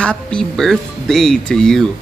happy birthday to you.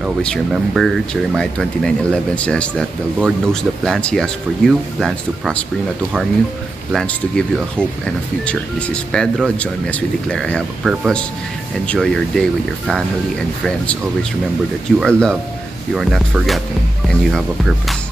Always remember, Jeremiah 29:11 says that the Lord knows the plans He has for you, plans to prosper you, not to harm you, plans to give you a hope and a future. This is Pedro. Join me as we declare I have a purpose. Enjoy your day with your family and friends. Always remember that you are loved, you are not forgotten, and you have a purpose.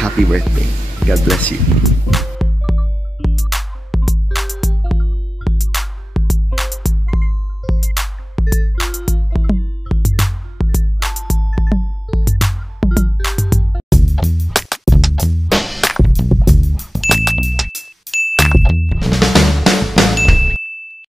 Happy birthday. God bless you.